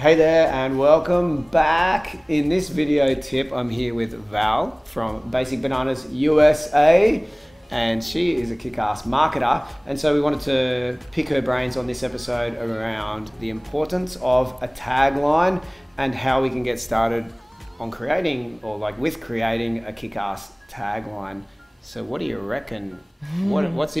Hey there and welcome back. In this video tip, I'm here with Val from Basic Bananas USA and she is a kick-ass marketer and so we wanted to pick her brains on this episode around the importance of a tagline and how we can get started on creating or like with creating a kick-ass tagline. So what do you reckon? What, Hmm. what's the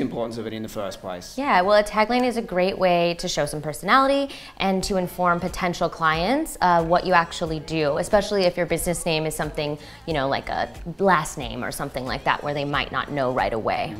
importance of it in the first place? Yeah, well, a tagline is a great way to show some personality and to inform potential clients uh, what you actually do, especially if your business name is something, you know, like a last name or something like that, where they might not know right away.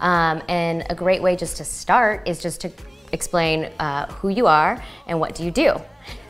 Um, and a great way just to start is just to explain uh, who you are and what do you do.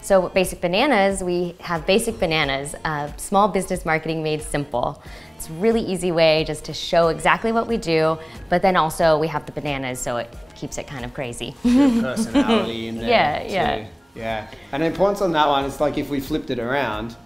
So Basic Bananas, we have Basic Bananas, uh, small business marketing made simple. It's a really easy way just to show exactly what we do, but then also we have the bananas, so it keeps it kind of crazy. personality in there. Yeah, too. yeah. Yeah. And the importance on that one, it's like if we flipped it around,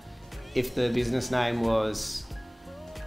if the business name was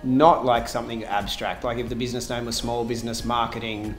not like something abstract, like if the business name was small business marketing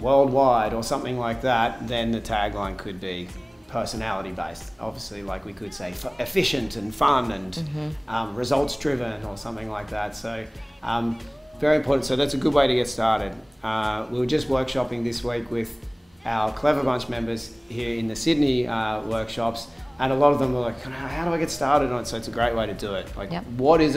worldwide or something like that, then the tagline could be personality based. Obviously, like we could say f- efficient and fun and Mm-hmm. um, results driven or something like that. So, um, very important. So, that's a good way to get started. Uh, we were just workshopping this week with our Clever Bunch members here in the Sydney uh, workshops, and a lot of them were like, "How do I get started on it?" So, it's a great way to do it. Like, Yep. what is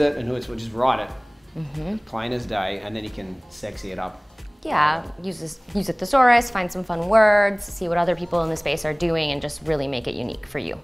it and who it's for? Just write it, plain as day, and then you can sexy it up. yeah, use this, use a thesaurus, find some fun words, see what other people in the space are doing, and just really make it unique for you.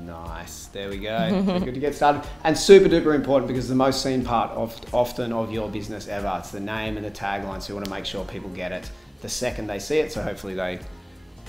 Nice. There we go. Good to get started. And super duper important because the most seen part of often of your business ever. It's the name and the tagline. So you want to make sure people get it the second they see it. So hopefully they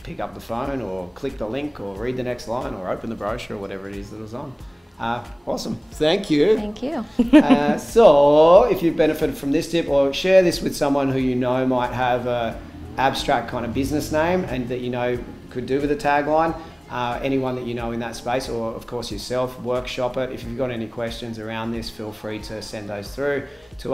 pick up the phone or click the link or read the next line or open the brochure or whatever it is that was on. Uh, awesome. Thank you. Thank you. uh, so, if you've benefited from this tip, or share this with someone who you know might have a abstract kind of business name and that you know could do with a tagline. Uh, anyone that you know in that space, or of course yourself, workshop it. If you've got any questions around this, feel free to send those through to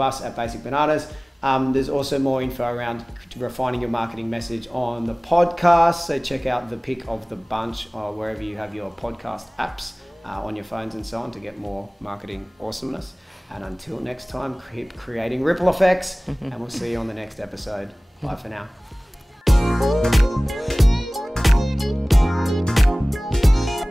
us at Basic Bananas. Um, there's also more info around refining your marketing message on the podcast. So check out the pick of the bunch or wherever you have your podcast apps uh, on your phones and so on to get more marketing awesomeness. And until next time, keep creating ripple effects, and we'll see you on the next episode. Bye for now.